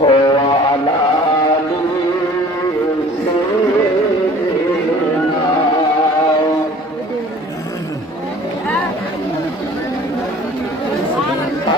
وعلى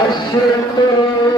Ashtam